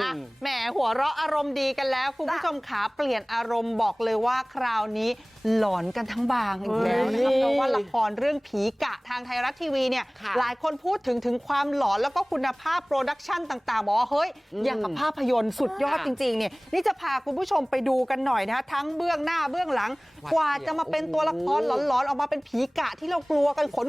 อะอืมแหมหัวเราะอารมณ์ดีกันแล้วคุณผู้ชมขาเปลี่ยนอารมณ์บอกเลยว่าคราวนี้หลอนกันทั้งบางอีกแล้วนะคะเฮ้ยเพราะว่าละครเรื่องผีกะทางไทยรัฐทีวีเนี่ยค่ะหลายคนพูดถึงถึงความหลอนแล้วก็คุณภาพโปรดักชันต่างๆบอกว่าเฮ้ยอืมอย่างกับภาพยนตร์สุดยอดค่ะจริงๆเนี่ยนี่จะพาคุณผู้ชมไปดูกันหน่อยนะคะทั้งเบื้องหน้าเบื้องหลังหวาดกว่าเสียวจะมาเป็นตัวละครโอ้หลอนๆออกมาเป็นผีกะที่เรากลัวกันขน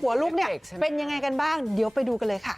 หัวลุกเนี่ยเอฟเฟกต์ใช่ไหมเป็นยังไงกันบ้าง เดี๋ยวไปดูกันเลยค่ะ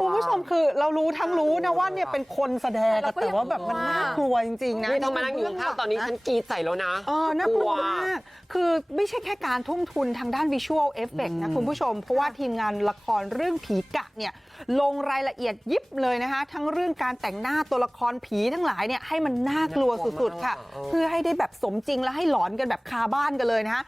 คือเนี่ยคุณผู้ชมคือเรารู้ทั้งรู้นะว่าเนี่ยเป็นคนแสดงอะแต่ว่าแบบมันน่ากลัวจริงๆนะนี่ต้องมานั่งอยู่ข้างๆตอนนี้ฉันกรีดใส่แล้วนะเออน่ากลัวมากคือไม่ใช่แค่การทุ่มทุนทางด้านวิชวลเอฟเฟกนะคุณผู้ชมเพราะว่าทีมงานละครเรื่องผีกะเนี่ยลงรายละเอียดยิบเลยนะคะทั้งเรื่องการแต่งหน้าตัวละครผีทั้งหลายเนี่ยให้มันน่ากลัวสุดๆค่ะน่ากลัวมากเออเพื่อให้ได้แบบสมจริงและให้หลอนกันแบบคาบ้านกันเลยนะคะ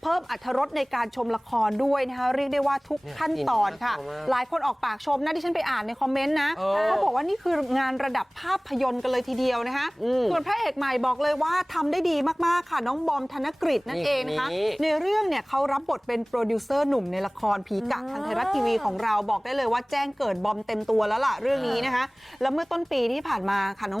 เพิ่มอรรถรสในการชมละครด้วยนะคะเรียกได้ว่าทุกขั้นตอนค่ะ หลายคนออกปากชมนะที่ฉันไปอ่านในคอมเมนต์นะเออเขาบอกว่านี่คืองานระดับภาพยนตร์กันเลยทีเดียวนะคะอืมส่วนพระเอกใหม่บอกเลยว่าทำได้ดีมากๆค่ะน้องบอมธนกฤษนั่นนี่เองนะคะคนนี้ในเรื่องเนี่ยเขารับบทเป็นโปรดิวเซอร์หนุ่มในละครผีกะทางไทยรัฐทีวีของเราบอกได้เลยว่าแจ้งเกิดบอมเต็มตัวแล้วล่ะเรื่องนี้นะคะแล้วเมื่อต้นปีที่ผ่านมาค่ะน้อ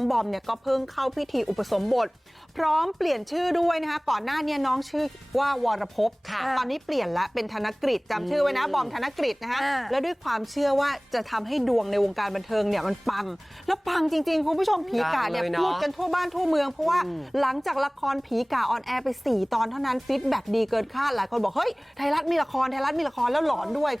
งบอมเนี่ยก็เพิ่งเข้าพิธีอุปสมบท พร้อมเปลี่ยนชื่อด้วยนะคะก่อนหน้าเนี้น้องชื่อว่าวรภพค่ะตอนนี้เปลี่ยนละเป็นธนกฤษจำชื่อไว้นะบอมธนกฤษนะคะอ่าแล้วด้วยความเชื่อว่าจะทำให้ดวงในวงการบันเทิงเนี่ยมันปังแล้วปังจริงๆคุณผู้ชมผีกาเนี่ยดังเลยเนอะพูดกันทั่วบ้านทั่วเมืองเพราะว่าหลังจากละครผีกาออนแอร์ไป4ตอนเท่านั้นฟีดแบ็กดีเกินคาดหลายคนบอกเฮ้ยไทยรัฐมีละครไทยรัฐมีละครแล้วหลอนด้วย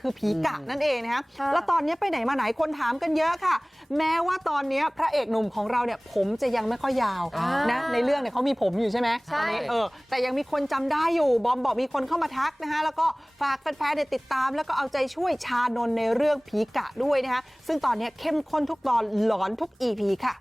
คือผีกะนั่นเองนะคะค่ะแล้วตอนนี้ไปไหนมาไหนคนถามกันเยอะค่ะ แม้ว่าตอนนี้พระเอกหนุ่มของเราเนี่ยผมจะยังไม่ค่อยยาวอ่านนะในเรื่องเนี่ยเขามีผมอยู่ใช่ไหมใช่ตอนนี้เออแต่ยังมีคนจำได้อยู่บอมบอกมีคนเข้ามาทักนะคะแล้วก็ฝากแฟนๆเนี่ยติดตาม แล้วก็เอาใจช่วยชานนท์ในเรื่องผีกะด้วยนะคะซึ่งตอนนี้เข้มข้นทุกตอนหลอนทุก EP ค่ะ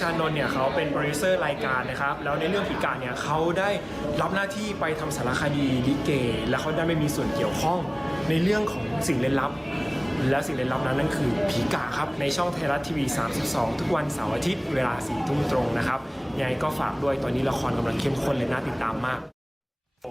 ชานนท์เนี่ยเขาเป็นโปรดิวเซอร์รายการนะครับ แล้วในเรื่องผีกาเนี่ยเขาได้รับหน้าที่ไปทำสารคดีลิเก และเขาได้ไม่มีส่วนเกี่ยวข้องในเรื่องของสิ่งลึกลับ และสิ่งลึกลับนั้นนั่นคือผีกาครับ ในช่องไทยรัฐทีวี 32 ทุกวันเสาร์อาทิตย์เวลา4ทุ่มตรงนะครับยังไงก็ฝากด้วยตอนนี้ละครกำลังเข้มข้นเลยน่าติดตามมาก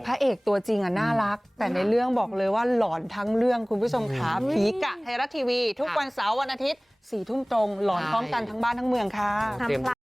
พระเอกตัวจริงอะน่ารัก แต่ในเรื่องบอกเลยว่าหลอนทั้งเรื่องคุณผู้ชมขาผีกะไทยรัฐทีวี ทุกวันเสาร์วันอาทิตย์สี่ทุ่มตรงหลอนพร้อมกันทั้งบ้านทั้งเมืองค่ะเตรียม